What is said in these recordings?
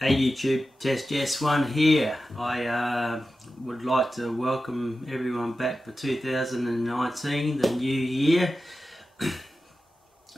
Hey YouTube, Tess Jess One here. I uh, would like to welcome everyone back for 2019, the new year.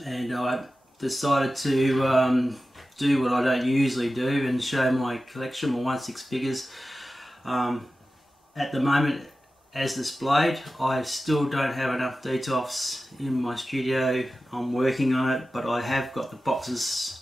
and I decided to um, do what I don't usually do and show my collection, my 1-6 figures. Um, at the moment, as displayed, I still don't have enough detolfs in my studio. I'm working on it, but I have got the boxes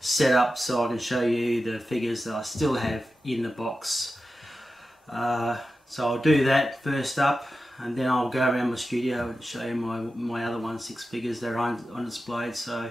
set up so I can show you the figures that I still have in the box. Uh, so I'll do that first up and then I'll go around my studio and show you my, my other one six figures that are on, on display. So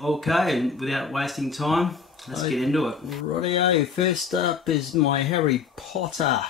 okay, and without wasting time, let's get into it. Rightio, first up is my Harry Potter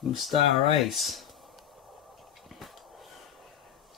from Star Ace.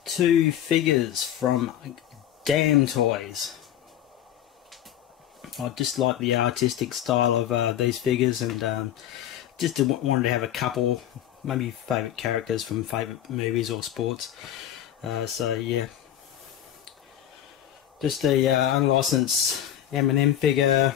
Two figures from DAM Toys. I just like the artistic style of uh, these figures and um, just wanted to have a couple, maybe favourite characters from favourite movies or sports. Uh, so yeah, just a uh, unlicensed Eminem figure,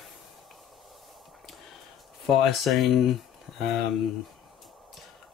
Phicen. Um,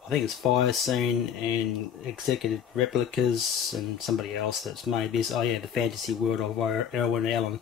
I think it's Phicen and executive replicas and somebody else that's made this. Oh yeah, the fantasy world of Irwin Allen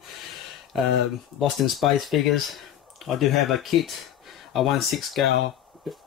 um, Lost in Space figures. I do have a kit, a 1 6 scale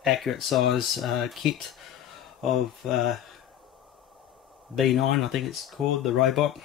accurate size uh, kit of uh, B9, I think it's called, the robot.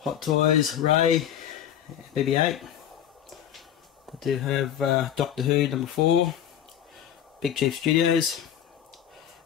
Hot Toys, Rey, BB-8. I do have uh, Doctor Who number 4, Big Chief Studios.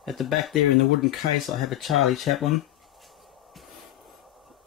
At the back there in the wooden case I have a Charlie Chaplin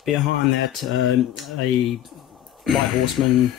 behind that um, a white horseman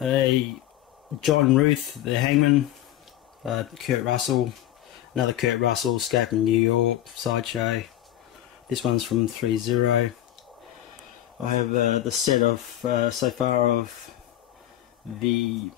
a John Ruth the hangman uh, Kurt Russell another Kurt Russell escaping New York sideshow. This one's from Threezero I have uh, the set of uh, so far of the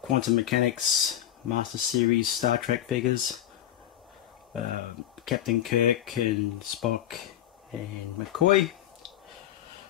Quantum Mechanix Master Series Star Trek figures. Uh, Captain Kirk and Spock and McCoy.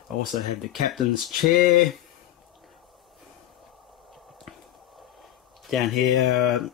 I also have the captain's chair. Down here,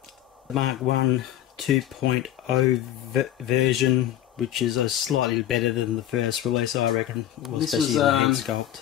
the Mark 1 2.0 version, which is a slightly better than the first release, I reckon, well, especially was, um, the head sculpt.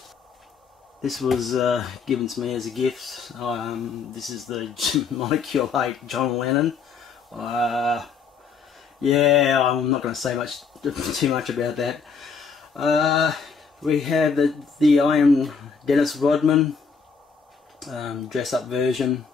This was uh, given to me as a gift. Um, this is the Molecule 8 John Lennon. Uh, yeah, I'm not going to say much too much about that. Uh, we have the the Iron Dennis Rodman um, dress up version.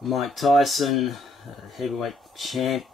Mike Tyson, uh, heavyweight champ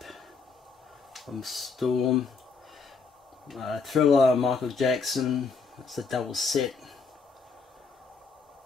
from Storm. Uh, Thriller, Michael Jackson. That's a double set.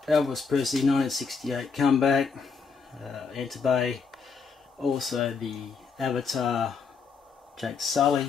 Elvis Presley, 1968 comeback. Uh, Enterbay. Also the Avatar, Jake Sully.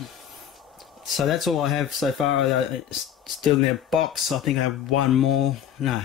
So that's all I have so far. It's still in their box. I think I have one more. No.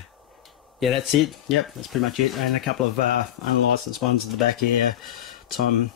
Yeah, that's it. Yep, that's pretty much it. And a couple of uh, unlicensed ones at the back here. Tom,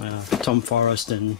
uh, Tom Forrest and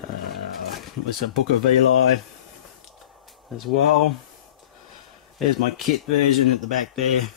uh, there's a Book of Eli as well. There's my kit version at the back there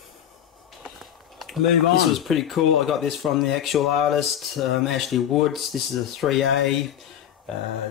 move on. This was pretty cool. I got this from the actual artist, um, Ashley Wood. This is a 3A. Uh,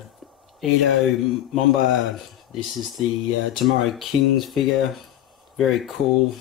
Edo Momba. This is the uh, Tomorrow Kings figure. Very cool.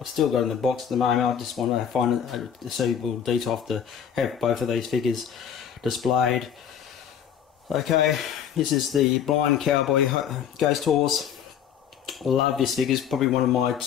I've still got in the box at the moment. I just want to find a suitable detolf to have both of these figures displayed. Okay, this is the Blind Cowboy Ghost Horse. Love this figure. It's probably one of my,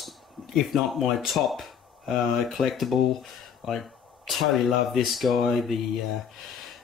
if not my top uh, collectible. I totally love this guy. The uh,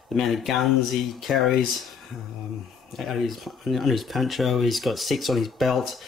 the amount of guns he carries. Um, on his, on his poncho, he's got six on his belt,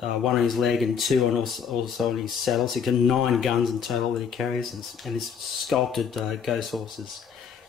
uh, one on his leg, and two on also, also on his saddle. So he's got nine guns in total that he carries, and, and this sculpted uh, ghost horse is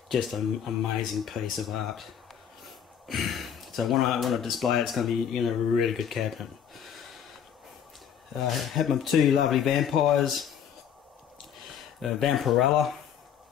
just an amazing piece of art. so when I when I display it, it's going to be in a really good cabinet. Uh, have my two lovely vampires uh, Vampirella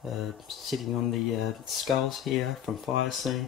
uh, sitting on the uh, skulls here from Phicen.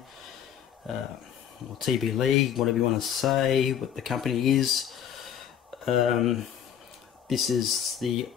Uh, or TB League, whatever you want to say, what the company is. Um, this is the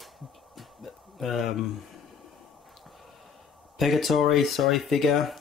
um, Purgatori, sorry, figure.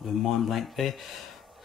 Mind blank there.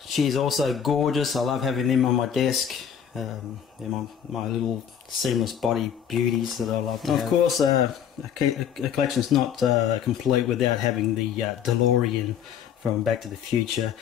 She's also gorgeous. I love having them on my desk. Um, they're my, my little seamless body beauties that I love Of have. course, uh, a, a collection's not uh, complete without having the uh, DeLorean from Back to the Future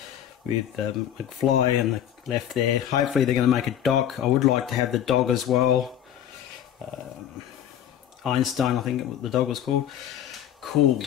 with um, McFly and the left there. Hopefully, they're going to make a dock. I would like to have the dog as well. Um, Einstein, I think the dog was called. Cool.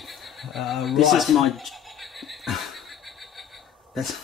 Uh, This is my. that's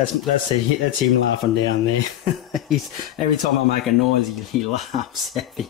that's that's he- that's him laughing down there. He's every time I make a noise, he, he laughs me.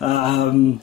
um,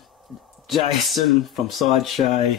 Jason from Sideshow,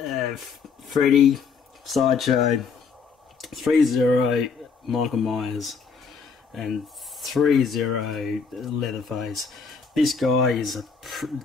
uh, F- Freddy, Sideshow, 3 Michael Myers, and 3 Leatherface. This guy is a.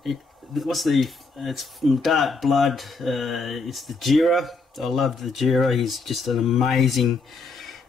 It, what's the. It's from Dark Blood. Uh, it's the Jira. I love the Jira. He's just an amazing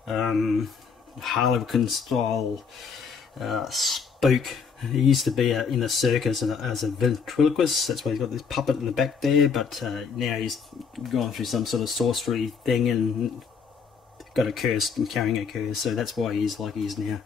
um, Harlequin style uh, spook. He used to be uh, in the circus as a, as a ventriloquist. That's why he's got this puppet in the back there. But uh, now he's gone through some sort of sorcery thing and got a curse and carrying a curse. So that's why he's like he is now.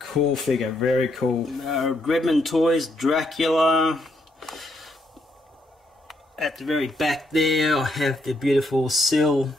Cool figure, very cool. Uh, Redman Toys, Dracula. At the very back there, I have the beautiful Sill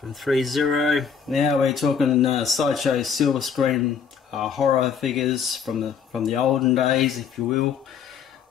from Threezero. Now we're talking uh, sideshow silver screen uh, horror figures from the from the olden days, if you will.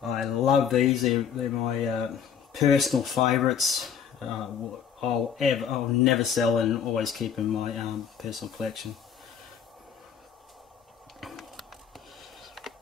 I love these. They're, they're my uh, personal favourites. Uh, I'll ever, I'll never sell and always keep in my um, personal collection.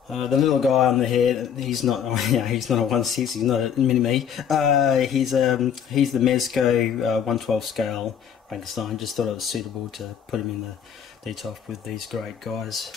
Uh, the little guy on the head, he's not, yeah, he's not a 1/6, he's not a mini me. Uh, he's um, he's the Mezco uh, 112 scale Frankenstein. Just thought it was suitable to put him in the detolf with these great guys,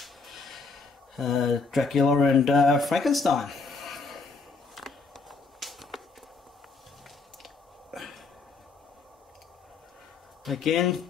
uh, Dracula and uh, Frankenstein. Again,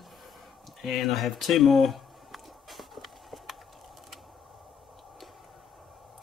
and I have two more.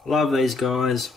Love these guys.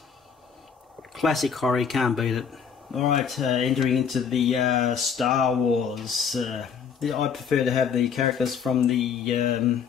Classic horror, can't beat it. Alright, uh, entering into the uh, Star Wars. Uh, the, I prefer to have the characters from the um,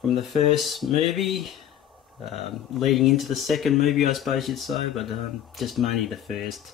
from the first movie, um, leading into the second movie, I suppose you'd say, but um, just mainly the first.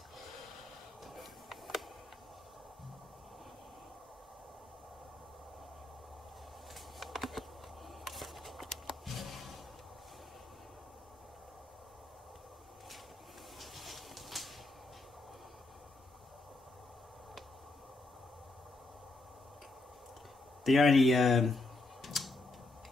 The only um,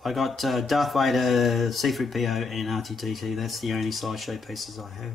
I got uh, Darth Vader, C3PO, and RTTT. That's the only sideshow pieces I have.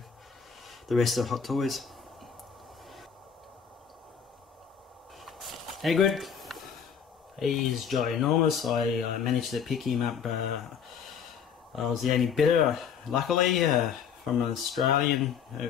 The rest are Hot Toys. Hagrid. He's ginormous. I, I managed to pick him up. Uh, I was the only bidder, luckily, uh, from an Australian, uh,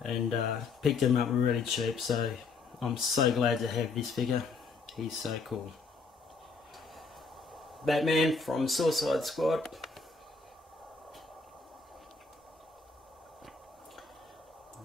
and uh, picked him up really cheap. So I'm so glad to have this figure. He's so cool. Batman from Suicide Squad.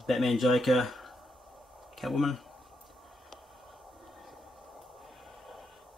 Batman Joker. Catwoman.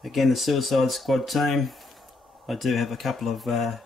Again, the Suicide Squad team. I do have a couple of uh,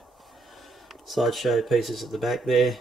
sideshow pieces at the back there,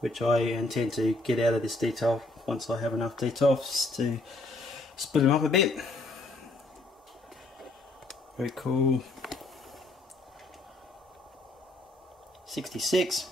which I intend to get out of this detolf once I have enough detolfs to split them up a bit. Very cool. 66.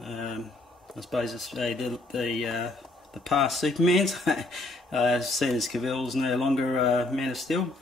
Um, I suppose it's uh, the the, uh, the past Superman's. uh, seeing as Cavill's no longer uh, Man of Steel.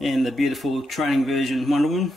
And the beautiful training version Wonder Woman.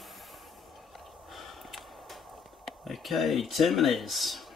Okay, Terminators.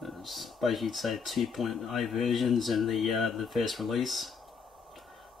I suppose you'd say 2.0 versions and the uh, the first release.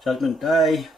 Judgment Day.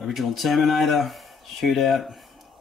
Original Terminator. Shootout.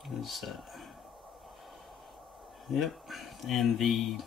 There's uh, Yep, and the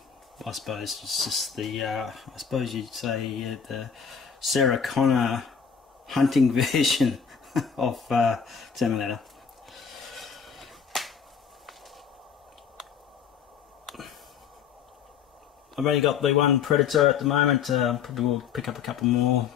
I suppose it's just the uh, I suppose you'd say the Sarah Connor hunting version of uh, Terminator. I've only got the one Predator at the moment. Uh, probably will pick up a couple more.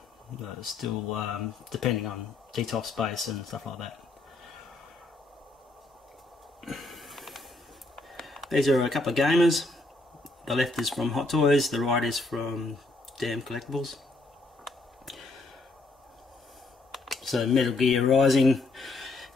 Uh, still um, depending on detolf space and stuff like that. These are a couple of gamers. The left is from Hot Toys, the right is from DAM Collectibles. So Metal Gear Rising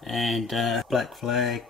and uh, Black Flag.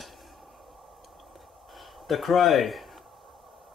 The Crow,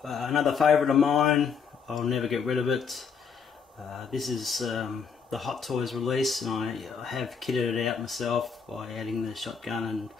uh, another favourite of mine. I'll never get rid of it. Uh, this is um, the Hot Toys release and I, I have kitted it out myself by adding the shotgun and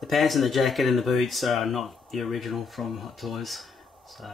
the pants and the jacket and the boots are not the original from Hot Toys. So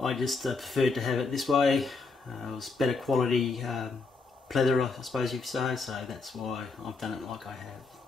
I just uh, preferred to have it this way. Uh, it was better quality um, pleather I suppose you'd say so that's why I've done it like I have.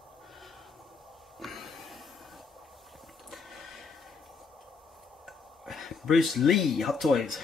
Bruce Lee Hot Toys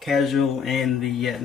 casual and the uh,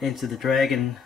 Enter the Dragon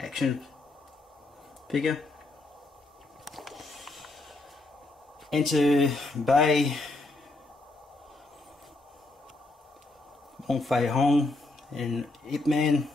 action figure Enter Bay Wong Fei Hong and Ip Man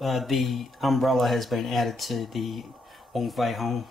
uh, the umbrella has been added to the Wong Fei Hong.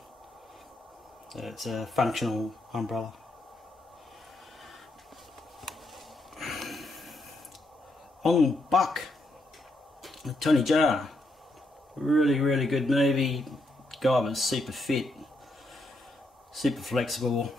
So it's a functional umbrella. Ong-Bak, Tony Jaa. Really, really good movie. Guy was super fit, super flexible.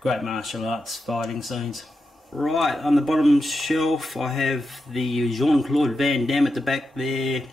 Great martial arts fighting scenes. Right, on the bottom shelf I have the Jean-Claude Van Damme at the back there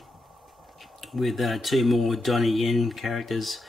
with uh, two more Donnie Yen characters.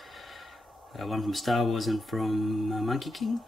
Uh, one from Star Wars and from uh, Monkey King.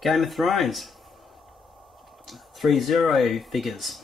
Game of Thrones. Threezero figures.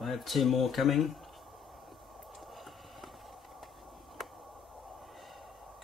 I have two more coming.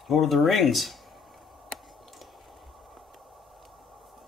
Lord of the Rings.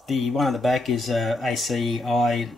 The one at the back is a ACI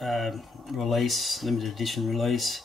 uh, release, limited edition release.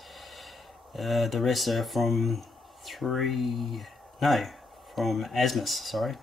Uh, the rest are from three, no, from Asmus, sorry.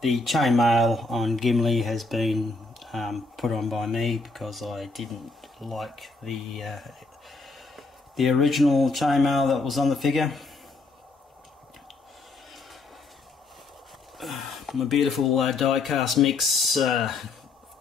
The chainmail on Gimli has been um, put on by me because I didn't like the uh, the original chainmail that was on the figure. my beautiful uh, die-cast mix uh,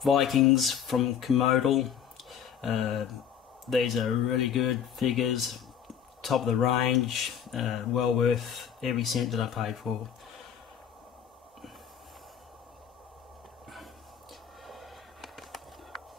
Vikings from Coomodel. Uh, these are really good figures, top of the range, uh, well worth every cent that I paid for.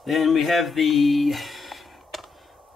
Then we have the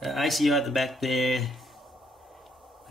uh, ACI at the back there,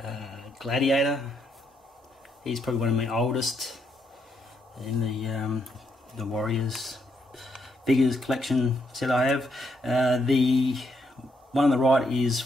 uh, Gladiator. He's probably one of my oldest in the um, the Warriors figures collection set I have. Uh, the one on the right is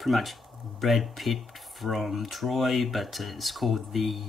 pretty much Brad Pitt from Troy, but it's called the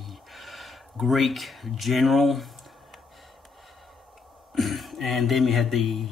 Greek General. and then we had the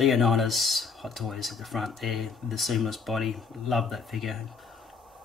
Leonidas Hot Toys at the front there, the seamless body. Love that figure.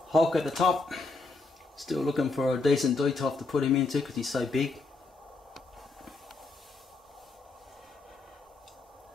Hulk at the top. Still looking for a decent detolf to put him into because he's so big.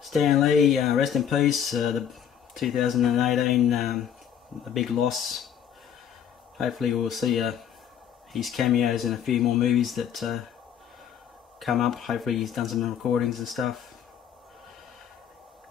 Stan Lee, uh, rest in peace. Uh, the 2018, um, a big loss. Hopefully we'll see uh, his cameos in a few more movies that uh, come up. Hopefully he's done some recordings and stuff.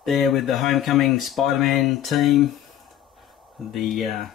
There with the Homecoming Spider-Man team. The uh,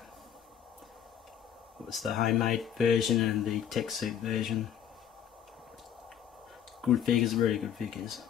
was the homemade version and the tech suit version. Good figures, really good figures.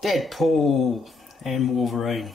Deadpool and Wolverine.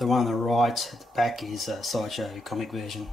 The one on the right at the back is a Sideshow comic version.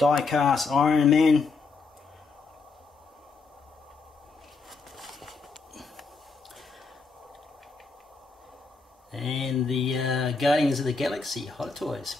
Die cast Iron Man. And the uh, Guardians of the Galaxy Hot Toys.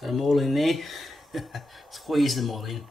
Got them all in there. Squeeze them all in.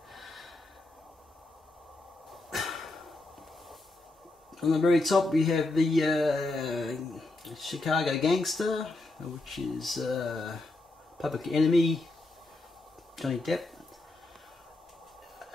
On the very top we have the uh, Chicago Gangster, which is uh, Public Enemy, Johnny Depp.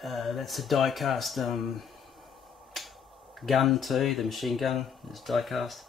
Uh, that's a die-cast um, gun too, the machine gun is die-cast.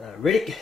Uh, Riddick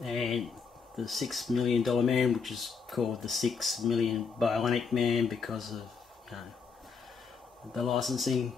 and the Six Million Dollar Man, which is called the Six Million Bionic Man because of you know, the licensing.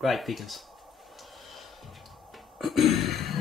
Great figures.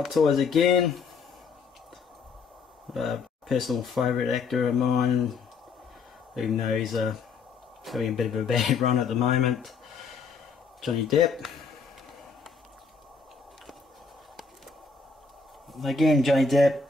Hot Toys again. Uh, personal favourite actor of mine, even though he's uh, having a bit of a bad run at the moment. Johnny Depp. Again, Johnny Depp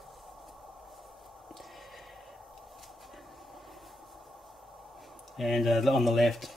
and uh, on the left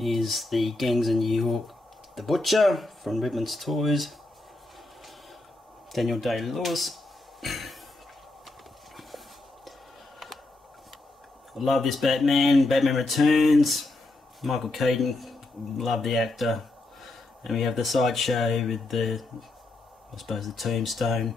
is the Gangs in New York the Butcher from Redman's Toys Daniel Day-Lewis. I love this Batman. Batman Returns. Michael Keaton. Love the actor. And we have the sideshow with the I suppose the tombstone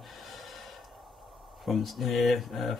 from yeah, uh,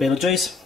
Beetlejuice.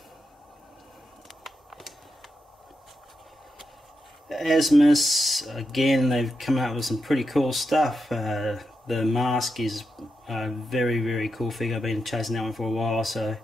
Asmus, again, they've come out with some pretty cool stuff. Uh, the mask is a very, very cool figure. I've been chasing that one for a while, so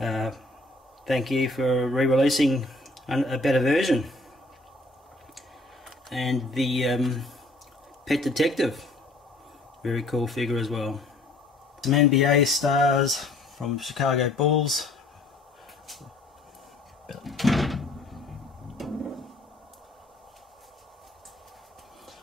uh, thank you for re-releasing a better version. And the um, Pet Detective, very cool figure as well. Some NBA stars from Chicago Bulls.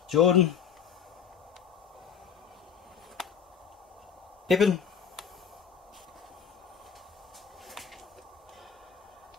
Jordan. Pippen.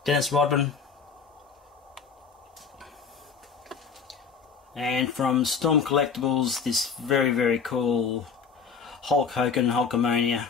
Dennis Rodman. And from Storm Collectibles, this very, very cool Hulk Hogan Hulkamania.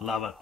Love it.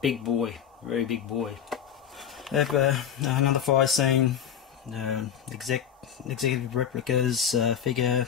Big boy, very big boy. Have uh, another Phicen, uh, exec executive replicas uh, figure.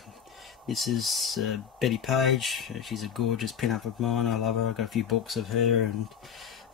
This is uh, Bettie Page. She's a gorgeous pin-up of mine. I love her. I've got a few books of her, and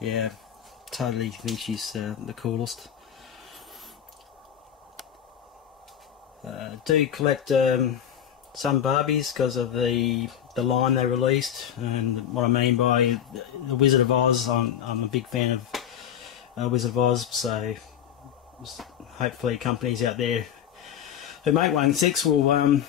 yeah, totally think she's uh, the coolest. Uh, do collect um, some Barbies because of the the line they released, and what I mean by the Wizard of Oz. I'm I'm a big fan of uh, Wizard of Oz, so hopefully companies out there who make one six will um,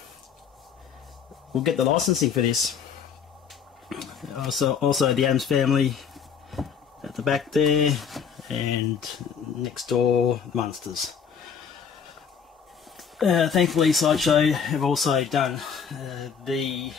will get the licensing for this. Also, also the Addams family at the back there, and next door monsters. Uh, thankfully, Sideshow have also done uh, the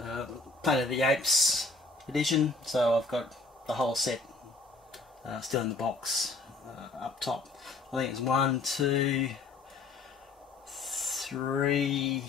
uh, Planet of the Apes edition, so I've got the whole set uh, still in the box uh, up top. I think it's one, two, three,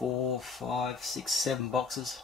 four, five, six, seven boxes.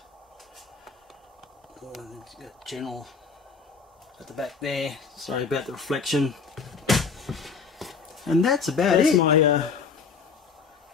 got general at the back there. Sorry about the reflection. And that's about that's it. my uh,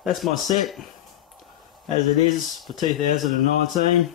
that's my set as it is for 2019,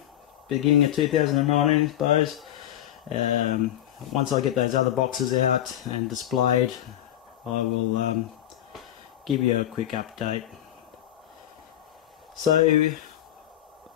beginning of 2019, I suppose. Um, once I get those other boxes out and displayed, I will um, give you a quick update. So,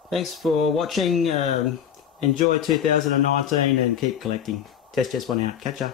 thanks for watching. Um, enjoy 2019 and keep collecting. Tess Jess one out. Catch ya.